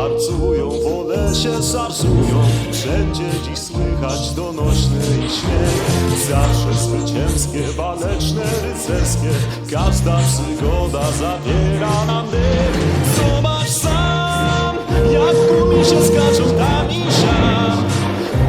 tańcują, po lesie szarżują Wszędzie dziś słychać donośny ich śmiech Zawsze zwycięskie, waleczne, rycerskie. Każda przygoda zabiera nam dych Zobacz sam, jak tłumi się skaczą tam i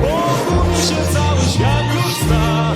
Bo tłumi się cały świat już zna.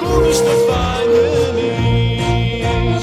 Kumisz to fajny miś.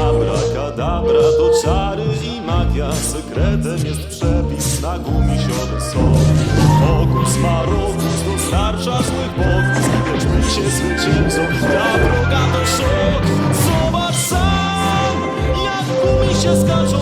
Abracadabra. to czary i magia Sekretem jest przepis na gumisiowy sok Fokus marokus dostarcza złych pokus Lecz my się zwycięzą, ta droga to szok Zobacz sam, jak gumisie skaczą